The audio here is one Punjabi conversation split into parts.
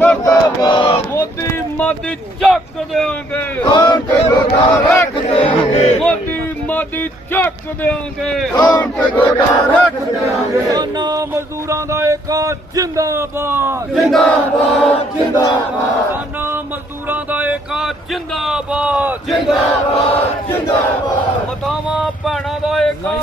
ਮੁਰਦਾਬਾਦ। ਮੋਦੀ ਮਾਦੀ ਚੱਕ ਦੇਾਂਗੇ ਕੌਣ ਤੇ ਗੋਡਾ ਰੱਖ ਦੇਾਂਗੇ ਮੋਦੀ ਮਾਦੀ ਚੱਕ ਦੇਾਂਗੇ ਕੌਣ ਤੇ ਗੋਡਾ ਰੱਖ ਦੇਾਂਗੇ ਕਿਸਾਨਾਂ ਮਜ਼ਦੂਰਾਂ ਦਾ ਏਕਾ ਜਿੰਦਾਬਾਦ। ਜਿੰਦਾਬਾਦ ਜਿੰਦਾਬਾਦ। ਕਿਸਾਨਾਂ ਮਜ਼ਦੂਰਾਂ ਦਾ ਏਕਾ ਜਿੰਦਾਬਾਦ। ਜਿੰਦਾਬਾਦ ਜਿੰਦਾਬਾਦ। ਮਤਾਵਾਂ ਭੈਣਾਂ ਦਾ ਏਕਾ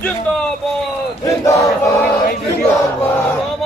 ਜਿੰਦਾਬਾਦ। ਜਿੰਦਾਬਾਦ ਜਿੰਦਾਬਾਦ।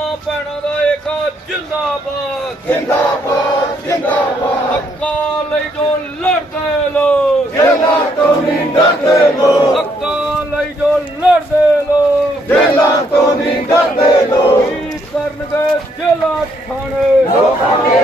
ਜਿੰਦਾਬਾਦ। ਜਿੰਦਾਬਾਦ ਜਿੰਦਾਬਾਦ। ਹੱਕਾਂ ਲਈ ਜੋ ਲੜਦੇ ਲੋਕ। ਜੇਲਾਂ ਤੋਂ ਨਹੀਂ ਡਰਦੇ ਲੋਕ। ਹੱਕਾਂ ਲਈ ਜੋ ਲੜਦੇ ਲੋਕ। ਜੇਲਾਂ ਤੋਂ ਨਹੀਂ ਡਰਦੇ ਲੋਕ। ਕੀ ਕਰਨਗੇ ਜੇਲਾਂ ਥਾਣੇ? ਲੋਕਾਂ ਦੇ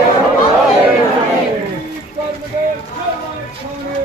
ਕੀ ਕਰਨਗੇ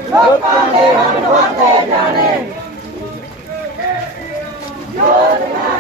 ਜੇਲਾਂ ਥਾਣੇ? ਮੋਦੀ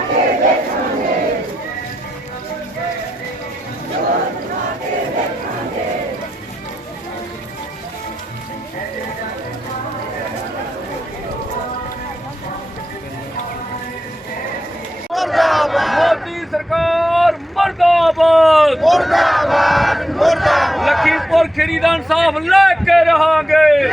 ਖੀਰੀ ਦਾ ਇਨਸਾਫ ਲੈ ਕੇ ਰਹਾਂਗੇ।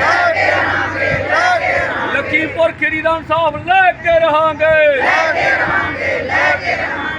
ਲਖੀਮਪੁਰ ਖੀਰੀ ਦਾ ਇਨਸਾਫ ਲੈ ਕੇ ਰਹਾਂਗੇ।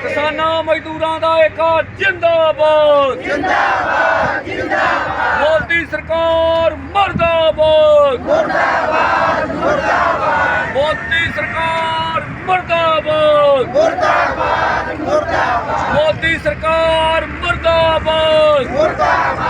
ਕਿਸਾਨਾਂ ਮਜ਼ਦੂਰਾਂ ਦਾ ਏਕਾ ਜਿੰਦਾਬਾਦ ਜਿੰਦਾਬਾਦ। ਜਿੰਦਾਬਾਦ ਮੋਦੀ ਸਰਕਾਰ ਮਰਦਾਬਾਦ ਮੁਰਦਾਬਾਦ ਮੁਰਦਾਬਾਦ। ਮੋਦੀ ਸਰਕਾਰ ਮਰਦਾਬਾਦ। ਮੁਰਦਾਬਾਦ ਮੁਰਦਾਬਾਦ। ਮੋਦੀ ਸਰਕਾਰ ਮੁਰਦਾਬਾਦ ਮੁਰਦਾਬਾਦ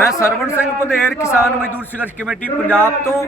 ਮੈਂ ਸਰਵਣ ਸਿੰਘ ਪੰਧੇਰ ਕਿਸਾਨ ਮਜ਼ਦੂਰ ਸੰਘਰਸ਼ ਕਮੇਟੀ, ਪੰਜਾਬ ਤੋਂ।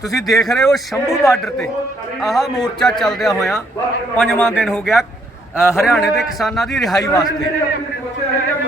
ਤੁਸੀਂ ਦੇਖ ਰਹੇ ਹੋ ਸ਼ੰਭੂ ਬਾਰਡਰ ਤੇ ਆਹ ਮੋਰਚਾ ਚੱਲਦਿਆਂ ਹੋਇਆਂ ਪੰਜਵਾਂ ਦਿਨ ਹੋ ਗਿਆ ਹਰਿਆਣੇ ਦੇ ਕਿਸਾਨਾਂ ਦੀ ਰਿਹਾਈ ਵਾਸਤੇ।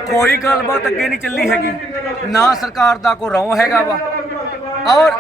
ਕੋਈ ਗੱਲਬਾਤ ਅੱਗੇ ਨਹੀਂ ਚੱਲੀ ਹੈਗੀ, ਨਾ ਸਰਕਾਰ ਦਾ ਕੋਈ ਰੌਂ ਹੈਗਾ ਵਾ। ਔਰ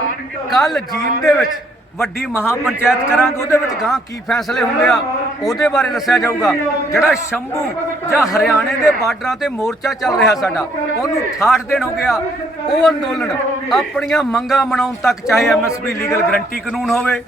ਕੱਲ ਜੀਨ ਦੇ ਵਿੱਚ ਵੱਡੀ ਮਹਾ ਪੰਚਾਇਤ ਕਰਾਂਗੇ, ਉਹਦੇ ਵਿੱਚ ਗਾਂ ਕੀ ਫੈਸਲੇ ਹੁੰਦੇ ਆ, ਉਹਦੇ ਬਾਰੇ ਦੱਸਿਆ ਜਾਊਗਾ। ਜਿਹੜਾ ਸ਼ੰਭੂ ਜਾਂ ਹਰਿਆਣੇ ਦੇ ਬਾਰਡਰਾਂ ਤੇ ਮੋਰਚਾ ਚੱਲ ਰਿਹਾ ਸਾਡਾ, ਉਹਨੂੰ 68 ਦਿਨ ਹੋ ਗਿਆ। ਉਹ ਅੰਦੋਲਨ ਆਪਣੀਆਂ ਮੰਗਾਂ ਮਨਾਉਣ ਤੱਕ, ਚਾਹੇ ਐਮਐਸਪੀ ਲੀਗਲ ਗਰੰਟੀ ਕਾਨੂੰਨ ਹੋਵੇ,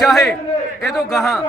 ਚਾਹੇ ਇਹ ਤੋਂ ਗਾਹਾਂ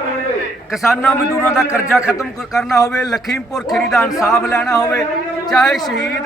ਕਿਸਾਨਾਂ ਮਜ਼ਦੂਰਾਂ ਦਾ ਕਰਜ਼ਾ ਖਤਮ ਕਰਨਾ ਹੋਵੇ, ਲਖੀਮਪੁਰ ਖੀਰੀ ਦਾ ਇਨਸਾਫ ਲੈਣਾ ਹੋਵੇ, ਚਾਹੇ ਸ਼ਹੀਦ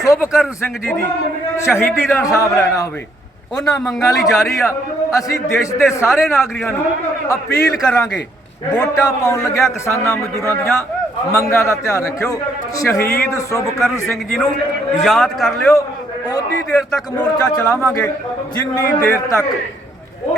ਸ਼ੁਭਕਰਨ ਸਿੰਘ ਜੀ ਦੀ ਸ਼ਹੀਦੀ ਦਾ ਇਨਸਾਫ ਲੈਣਾ ਹੋਵੇ। ਉਹਨਾਂ ਮੰਗਾਂ ਲਈ ਜਾਰੀ ਆ। ਅਸੀਂ ਦੇਸ਼ ਦੇ ਸਾਰੇ ਨਾਗਰਿਕਾਂ ਨੂੰ ਅਪੀਲ ਕਰਾਂਗੇ, ਵੋਟਾਂ ਪਾਉਣ ਲੱਗਿਆ ਕਿਸਾਨਾਂ ਮਜ਼ਦੂਰਾਂ ਦੀਆਂ ਮੰਗਾਂ ਦਾ ਧਿਆਨ ਰੱਖਿਓ। ਸ਼ਹੀਦ ਸ਼ੁਭਕਰਨ ਸਿੰਘ ਜੀ ਨੂੰ ਯਾਦ ਕਰ ਲਿਓ। ਉਨੀ ਦੇਰ ਤੱਕ ਮੋਰਚਾ ਚਲਾਵਾਂਗੇ, ਜਿੰਨੀ ਦੇਰ ਤੱਕ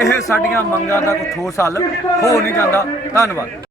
ਇਹ ਸਾਡੀਆਂ ਮੰਗਾਂ ਦਾ ਕੋਈ ਠੋਸ ਹੱਲ ਹੋ ਨਹੀਂ ਜਾਂਦਾ। ਧੰਨਵਾਦ।